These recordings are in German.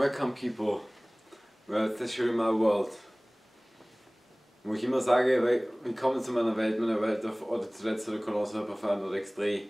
Welcome people, well, my world. Wo ich immer sage, willkommen zu meiner Welt, meiner Welt auf oder zuletzt oder Colossal Parfum oder X3.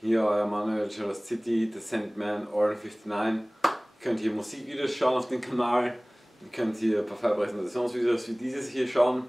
Hier euer Manuel Charles City, The Sandman, Orange 59. Ihr könnt hier Musikvideos schauen auf dem Kanal. Ihr könnt hier Parfum-Präsentationsvideos wie dieses hier schauen.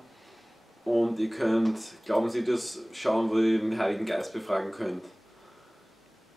Und ihr könnt Glaubensvideos schauen, wo ihr den Heiligen Geist befragen könnt.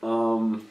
Ähm,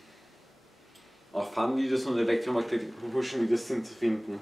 auch Fun-Videos und Elektromagnetik-Propulsion-Videos sind zu finden.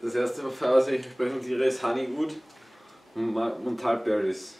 Das erste Parfum, was ich präsentiere, ist Honeywood und Montal Berries.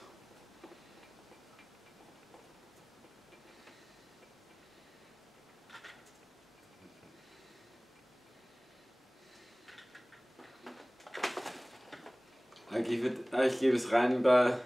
Ich gebe es rein bei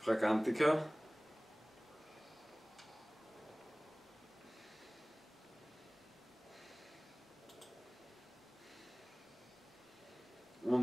Fragrantica.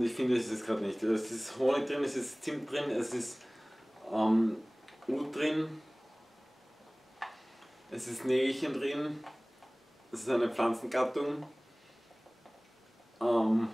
Und ich finde, es ist gerade nicht. Es ist Honig drin, es ist Zimt drin, es ist ähm, Ut drin, es ist Nägelchen drin, es ist eine Pflanzengattung ähm,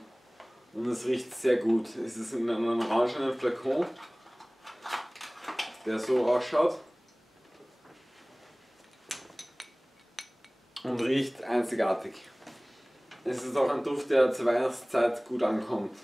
und es riecht sehr gut. Es ist in einem orangenen Flakon, der so ausschaut und riecht einzigartig. Es ist auch ein Duft, der zur Weihnachtszeit gut ankommt.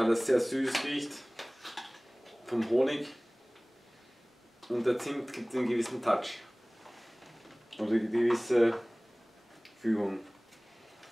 Weil es sehr süß riecht vom Honig und der Zimt gibt einen gewissen Touch oder eine gewisse Fügung.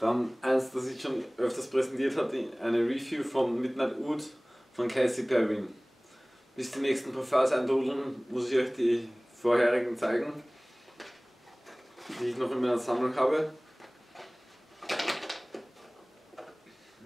Dann eins, das ich schon öfters präsentiert hatte, eine Review von Midnight Oud von Casey Perrin. Bis die nächsten Parfums eintrudeln, muss ich euch die vorherigen zeigen die ich noch in meiner Sammlung habe.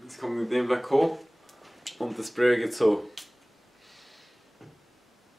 Jetzt kommt mit dem Flakon und das Spray geht so.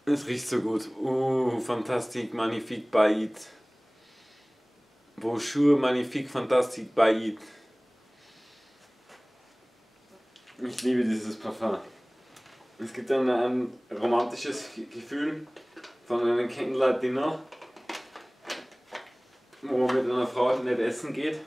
Es riecht so gut. Uh, fantastique, magnifique, Baid. Bonjour, magnifique, fantastique, Baid. Ich liebe dieses Parfum. Es gibt dann ein romantisches Gefühl von einem Candlelight Dinner wo man mit einer Frau nicht essen geht,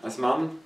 als Mann.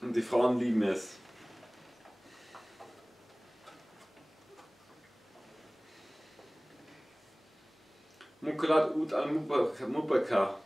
Und die Frauen lieben es. Mukalat Ud al-Mubaka.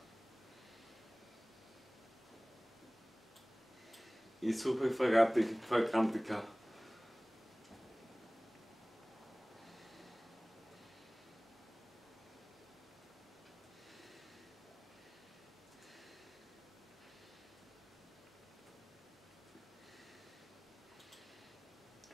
Isupe Fragrantica.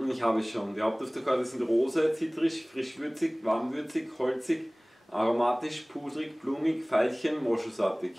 Und ich habe schon. Die Hauptduftkarte sind rose, zitrisch, frischwürzig, warmwürzig, holzig, aromatisch, pudrig, blumig, veilchen, moschusartig.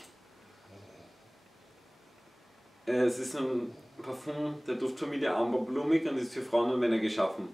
Äh, es ist ein Parfum der Duftfamilie Amber Blumig und ist für Frauen und Männer geschaffen.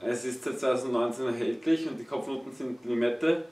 Es ist seit 2019 erhältlich und die Kopfnoten sind Limette,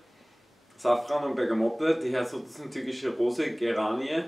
Safran und Bergamotte. Die Herznoten sind türkische Rose, Geranie,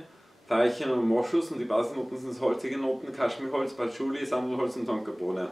Veilchen und Moschus und die Basisnoten sind holzige Noten, Kaschmirholz, Patchouli, Sandelholz und Tonkabohne.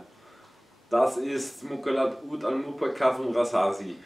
Das ist Mukalat Ud al-Mupaka von Rasasi.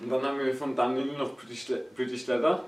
Und dann haben wir von Daniel noch British Leather.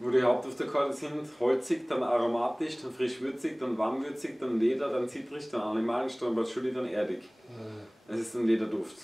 Wo die Hauptdufterkarte sind, holzig, dann aromatisch, dann frisch-würzig, dann warmwürzig, dann Leder, dann zitrig, dann animalisch, dann Patchouli, dann erdig. Mhm. Es ist ein Lederduft.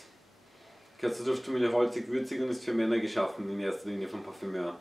Gehört zur Duftfamilie holzig, würzig und ist für Männer geschaffen, in erster Linie vom Parfümeur.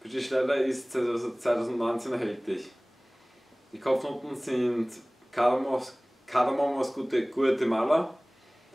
British Leather ist 2019 erhältlich. Die Kopfnoten sind Kardamom aus Guatemala,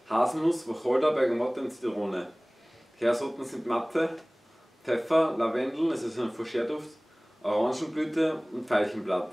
Haselnuss, Wacholder, Bergamotte und Zitrone. Die Herznoten sind matte, Pfeffer, Lavendel, es ist ein Faucherduft, Orangenblüte und Veilchenblatt.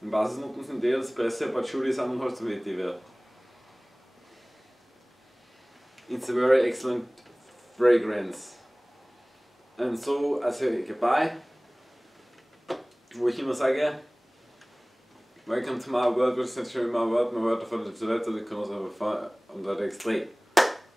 In Basisnoten sind Leder, Espresso, Patchouli, Samenholz und Vetiver. It's a very excellent fragrance. Und so, also goodbye, wo ich immer sage, Welcome to my world, nicht schon in my world, my world of the toilette, the canoes of the fire, und the extreme.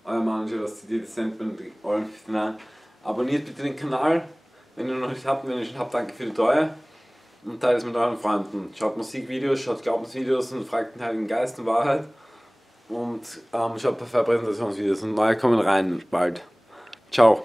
euer Manager, das zitierte Sandman, All 59. Abonniert bitte den Kanal, wenn ihr noch nicht habt, wenn ihr schon habt, danke für die Treue. Und teilt es mit euren Freunden. Schaut Musikvideos, schaut Glaubensvideos und fragt den Heiligen Geist und Wahrheit. Und ähm, schaut Parfum-Präsentationsvideos und neue kommen rein bald. Ciao.